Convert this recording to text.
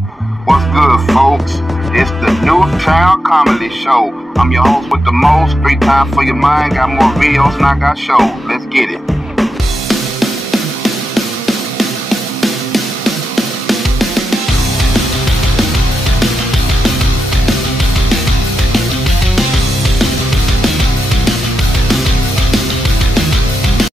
What's good, folks? It's the New Child Comedy Show. I'm your host with the most. Three times for your mind. Got more videos than I got shows. Let's get it.